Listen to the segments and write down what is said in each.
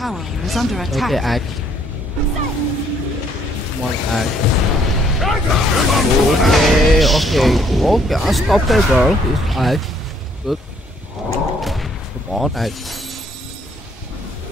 tower is under attack. Okay, Axe. Come on, Axe. Okay, okay, okay. Unstoppable is Axe. Good. Come on, Axe.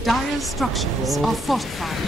Dire's structures Oh. are fortified.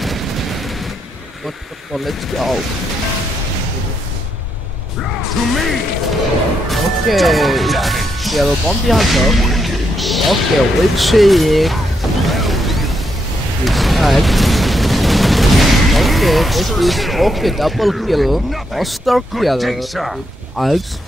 Come on, come let's go. To me! Okay, yellow bomb behind her. Okay, witching. This Axe. Okay, this is okay, double kill. Monster kill. Axe.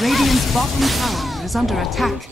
Radiant's bottom tower is under attack.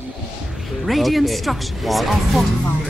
Radiant Okay, structures one. are fortified.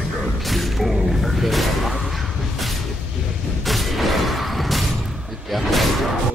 Okay. Yeah.